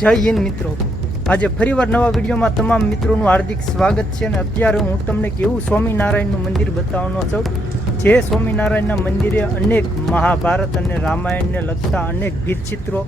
જય હિન્દ મિત્રો. આજે ફરીવાર નવા વિડીયોમાં તમામ મિત્રોનું હાર્દિક સ્વાગત છે અને અત્યારે હું તમને કેવું સ્વામિનારાયણનું મંદિર બતાવવાનો છું, જે સ્વામિનારાયણના મંદિરે અનેક મહાભારત અને રામાયણને લગતા અનેક ભીતચિત્રો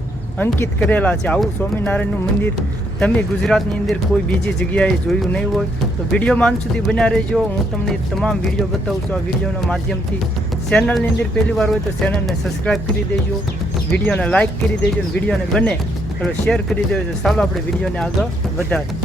અંકિત કરેલા છે. આવું સ્વામિનારાયણનું મંદિર તમે ગુજરાતની અંદર કોઈ બીજી જગ્યાએ જોયું નહીં હોય, તો વિડીયોમાં અંત સુધી બન્યા રહેજો. હું તમને તમામ વીડિયો બતાવું છું. આ વિડીયોના માધ્યમથી ચેનલની અંદર પહેલી વાર હોય તો ચેનલને સબસ્ક્રાઈબ કરી દેજો, વિડીયોને લાઇક કરી દેજો અને વિડીયોને બને તો શેર કરી દેજો ચાલો આપણે વિડીયોને આગળ વધારીએ.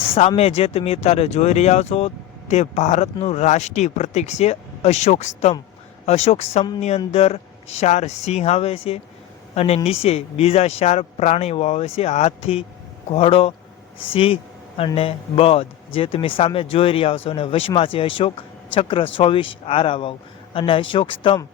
સામે જે તમે અત્યારે જોઈ રહ્યા છો, તે ભારતનું રાષ્ટ્રીય પ્રતીક છે અશોક સ્તંભ. અશોક સ્તંભની અંદર ચાર સિંહ આવે છે અને નીચે બીજા ચાર પ્રાણીઓ આવે છે. હાથી, ઘોડો, સિંહ અને બધ. જે તમે સામે જોઈ રહ્યા છો અને વશમાં છે અશોક ચક્ર ચોવીસ આરાવાવ અને અશોક સ્તંભ,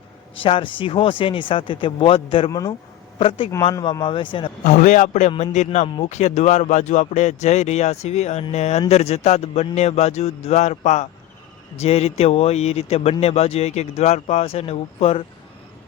ચાર સિંહો છે એની સાથે તે બૌદ્ધ ધર્મનું પ્રતીક માનવામાં આવે છે હવે આપણે મંદિરના મુખ્ય દ્વાર બાજુ આપણે જઈ રહ્યા છીએ અને અંદર જતા જ બંને બાજુ દ્વારપા જે રીતે હોય એ રીતે બંને બાજુ એક એક દ્વારપા છે અને ઉપર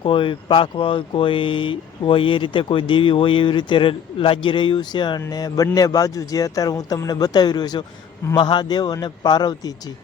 કોઈ પાખવા હોય, કોઈ હોય એ રીતે કોઈ દેવી હોય એવી રીતે લાગી રહ્યું છે અને બંને બાજુ જે અત્યારે હું તમને બતાવી રહ્યો છું મહાદેવ અને પાર્વતીજી.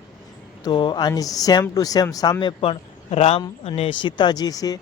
તો આની સેમ ટુ સેમ સામે પણ રામ અને સીતાજી છે.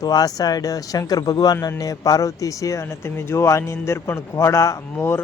તો આ સાઈડ શંકર ભગવાન અને પાર્વતી છે અને તમે જો આની અંદર પણ ઘોડા, મોર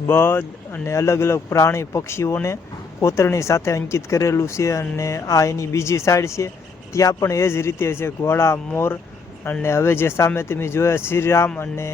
બદ અને અલગ અલગ પ્રાણી પક્ષીઓને કોતરણી સાથે અંકિત કરેલું છે અને આ એની બીજી સાઈડ છે. ત્યાં પણ એ જ રીતે છે, ઘોડા, મોર અને હવે જે સામે તમે જોયા શ્રીરામ અને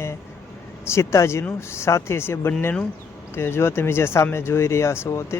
સીતાજીનું સાથે છે બંનેનું. તે જો તમે જે સામે જોઈ રહ્યા છો તે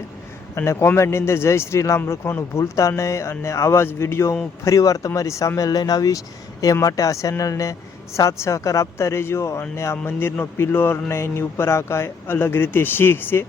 અને કોમેન્ટની અંદર જય શ્રી રામ લખવાનું ભૂલતા નહીં અને આવા જ વીડિયો હું ફરીવાર તમારી સામે લઈને આવીશ. એ માટે આ ચેનલને સાથ સહકાર આપતા રહેજો અને આ મંદિરનો પિલોર ને એની ઉપર આ કાંઈ અલગ રીતે સિંહ છે.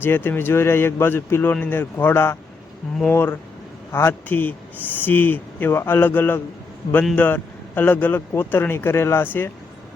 જે તમે જોઈ રહ્યા એક બાજુ પિલોરની અંદર ઘોડા, મોર, હાથી, સિંહ એવા અલગ અલગ બંદર, અલગ અલગ કોતરણી કરેલા છે.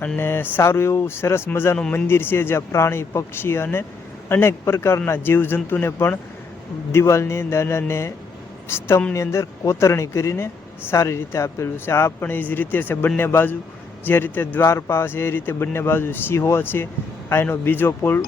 અને સારું એવું સરસ મજાનું મંદિર છે જ્યાં પ્રાણી, પક્ષી અને અનેક પ્રકારના જીવજંતુને પણ દિવાલની અંદર અને સ્તંભની અંદર કોતરણી કરીને સારી રીતે આપેલું છે. આ પણ એ જ રીતે છે બંને બાજુ. જે રીતે દ્વારપા છે એ રીતે બંને બાજુ સિંહો છે. આ એનો બીજો પોલ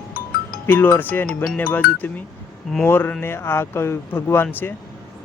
પિલોર છે એની બંને બાજુ તમે મોર અને આ કયું ભગવાન છે.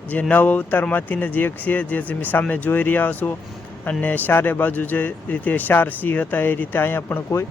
જે નવ અવતારમાંથીને જ એક છે જે તમે સામે જોઈ રહ્યા છો અને ચારે બાજુ જે રીતે ચાર સિંહ હતા એ રીતે અહીંયા પણ કોઈ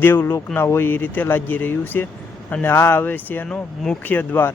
દેવલોકના હોય એ રીતે લાગી રહ્યું છે. અને આ હવે છે એનો મુખ્ય દ્વાર.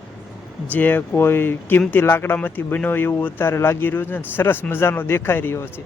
જે કોઈ કિંમતી લાકડામાંથી બન્યો એવું અત્યારે લાગી રહ્યું છે અને સરસ મજાનો દેખાઈ રહ્યો છે.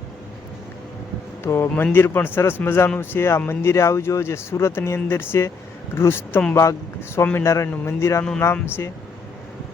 તો મંદિર પણ સરસ મજાનું છે. આ મંદિરે આવજો, જે સુરતની અંદર છે, રુસ્તમ બાગ સ્વામિનારાયણનું મંદિર આનું નામ છે.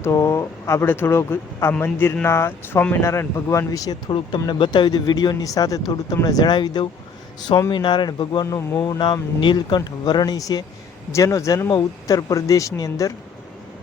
તો આપણે થોડોક આ મંદિરના સ્વામિનારાયણ ભગવાન વિશે થોડુંક તમને બતાવી દઉં, વિડીયોની સાથે થોડું તમને જણાવી દઉં. સ્વામિનારાયણ ભગવાનનું મૂળ નામ નીલકંઠ વરણી છે. જેનો જન્મ ઉત્તર પ્રદેશની અંદર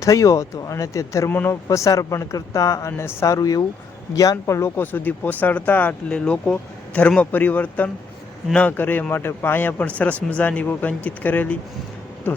થયો હતો અને તે ધર્મનો પસાર પણ કરતા અને સારું એવું જ્ઞાન પણ લોકો સુધી પહોંચાડતા એટલે લોકો ધર્મ પરિવર્તન ન કરે એ માટે અહીંયા પણ સરસ મજાની કોઈક અંકિત કરેલી. તો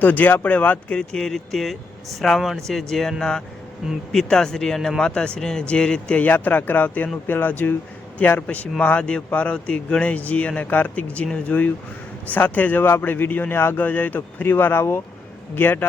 તો જે આપણે વાત કરી હતી એ રીતે શ્રાવણ છે જેના પિતાશ્રી અને માતાશ્રીને જે રીતે યાત્રા કરાવતી એનું પહેલાં જોયું. ત્યાર પછી મહાદેવ, પાર્વતી, ગણેશજી અને કાર્તિકજીનું જોયું. સાથે જ હવે આપણે વિડીયોને આગળ જઈએ તો ફરીવાર આવો. ગેટ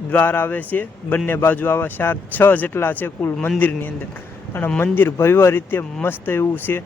દ્વાર આવે છે, બંને બાજુ આવા ચાર, છ જેટલા છે કુલ મંદિરની અંદર. અને મંદિર ભવ્ય રીતે મસ્ત એવું છે.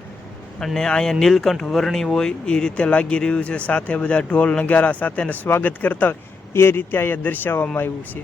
અને અહીંયા નીલકંઠ વર્ણી હોય એ રીતે લાગી રહ્યું છે. સાથે બધા ઢોલ નગારા સાથેને સ્વાગત કરતા હોય એ રીતે અહીંયા દર્શાવવામાં આવ્યું છે.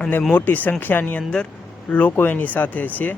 અને મોટી સંખ્યાની અંદર લોકો એની સાથે છે.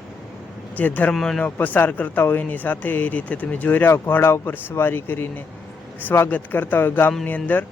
જે ધર્મનો પસાર કરતા હોય એની સાથે એ રીતે તમે જોઈ રહ્યા ઘોડા ઉપર સવારી કરીને સ્વાગત કરતા હોય ગામની અંદર.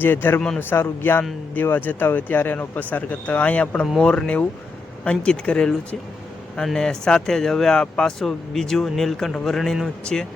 જે ધર્મનું સારું જ્ઞાન દેવા જતા હોય ત્યારે એનો પસાર કરતા હોય. અહીંયા પણ મોરને એવું અંકિત કરેલું છે. અને સાથે જ હવે આ પાસો બીજું નીલકંઠ વર્ણીનું જ છે.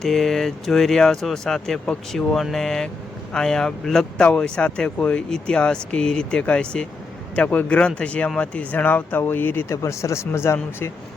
તે જોઈ રહ્યા છો સાથે પક્ષીઓ અને અહીંયા લખતા હોય સાથે કોઈ ઇતિહાસ કે એ રીતે કાંઈ છે. ત્યાં કોઈ ગ્રંથ છે એમાંથી જણાવતા હોય એ રીતે પણ સરસ મજાનું છે.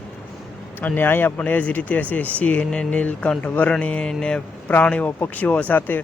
અને અહીંયા પણ એ જ રીતે છે, સિંહ ને નીલકંઠ, વરણી ને પ્રાણીઓ, પક્ષીઓ સાથે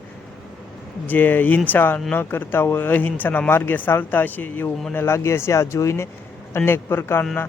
જે હિંસા ન કરતા હોય, અહિંસાના માર્ગે ચાલતા છે એવું મને લાગે છે આ જોઈને અનેક પ્રકારના.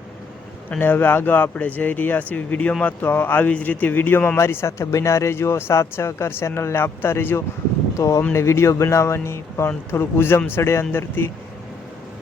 અને હવે આગળ આપણે જઈ રહ્યા છીએ વિડીયોમાં, તો આવી જ રીતે વિડીયોમાં મારી સાથે બન્યા રહેજો, સાથ સહકાર ચેનલને આપતા રહેજો. તો અમને વીડિયો બનાવવાની પણ થોડુંક ઉજમ સડે અંદરથી.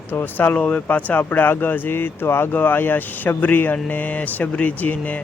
તો ચાલો હવે પાછા આપણે આગળ જઈએ. તો આગળ આયા શબરી અને શબરીજીને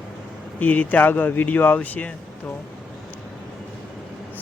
એ રીતે આગળ વીડિયો આવશે. તો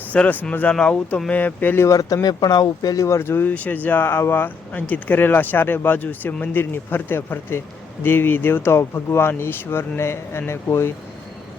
સરસ મજાનું આવું તો મેં પહેલી વાર, તમે પણ આવું પહેલી વાર જોયું છે જ્યાં આવા અંકિત કરેલા ચારે બાજુ છે મંદિરની ફરતે ફરતે દેવી દેવતાઓ, ભગવાન, ઈશ્વરને અને કોઈ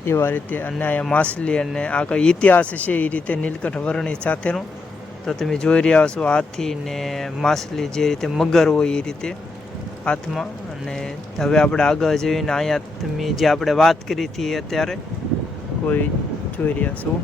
એવા રીતે અને આ માછલી અને આ કંઈ ઇતિહાસ છે એ રીતે નીલકંઠ વર્ણી સાથેનો. તો તમે જોઈ રહ્યા છો હાથી ને માછલી જે રીતે મગર હોય એ રીતે હાથમાં. અને હવે આપણે આગળ જઈને અહીંયા તમે જે આપણે વાત કરી હતી અત્યારે, કોઈ જોઈ રહ્યા છો?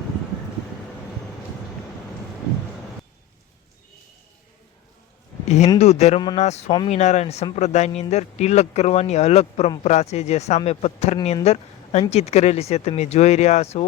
હિન્દુ ધર્મના સ્વામિનારાયણ સંપ્રદાયની અંદર તિલક કરવાની અલગ પરંપરા છે, જે સામે પથ્થરની અંદર અંચિત કરેલી છે. તમે જોઈ રહ્યા છો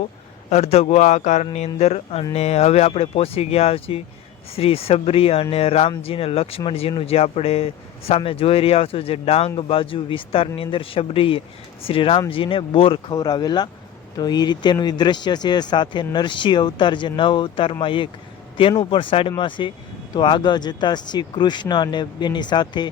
અર્ધ ગોળાકારની અંદર અને હવે આપણે પહોંચી ગયા છીએ શ્રી સબરી અને રામજી ને લક્ષ્મણજીનું જે આપણે સામે જોઈ રહ્યા છો, જે ડાંગ બાજુ વિસ્તારની અંદર શબરીએ શ્રી રામજીને બોર ખવડાવેલા. તો એ રીતેનું એ દ્રશ્ય છે, સાથે નરસિંહ અવતાર જે નવ અવતારમાં એક, તેનું પણ સાઈડમાં છે. તો આગળ જતાં શ્રી કૃષ્ણ અને એની સાથે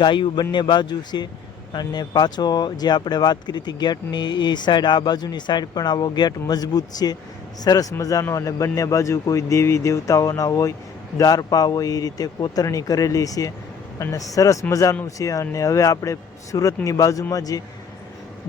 ગાયું બંને બાજુ છે. અને પાછો જે આપણે વાત કરી હતી ગેટની, એ સાઈડ આ બાજુની સાઈડ પણ આવો ગેટ મજબૂત છે. સરસ મજાનો અને બંને બાજુ કોઈ દેવી દેવતાઓના હોય, દ્વારપા હોય, એ રીતે કોતરણી કરેલી છે અને સરસ મજાનું છે. અને હવે આપણે સુરતની બાજુમાં જે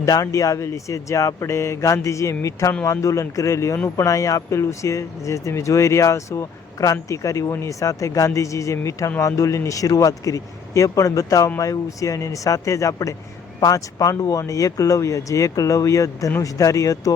દાંડી આવેલી છે, જ્યાં આપણે ગાંધીજીએ મીઠાનું આંદોલન કરેલું, એનું પણ અહીંયા આપેલું છે. જે તમે જોઈ રહ્યા છો ક્રાંતિકારીઓની સાથે ગાંધીજી જે મીઠાનું આંદોલનની શરૂઆત કરી, એ પણ બતાવવામાં આવ્યું છે અને એની સાથે જ આપણે પાંચ પાંડવો અને એકલવ્ય જે એકલવ્ય ધનુષધારી હતો,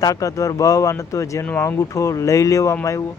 તાકાતવર બહાવાન હતો, જેનો અંગૂઠો લઈ લેવામાં આવ્યો.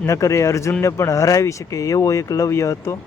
નકર એ અર્જુનને પણ હરાવી શકે એવો એકલવ્ય હતો.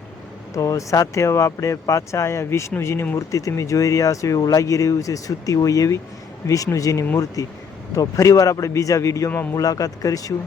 તો સાથે હવે આપણે પાછા અહીંયા વિષ્ણુજીની મૂર્તિ તમે જોઈ રહ્યા છો એવું લાગી રહ્યું છે, સૂતી હોય એવી વિષ્ણુજીની મૂર્તિ. તો ફરીવાર આપણે બીજા વિડીયોમાં મુલાકાત કરીશું.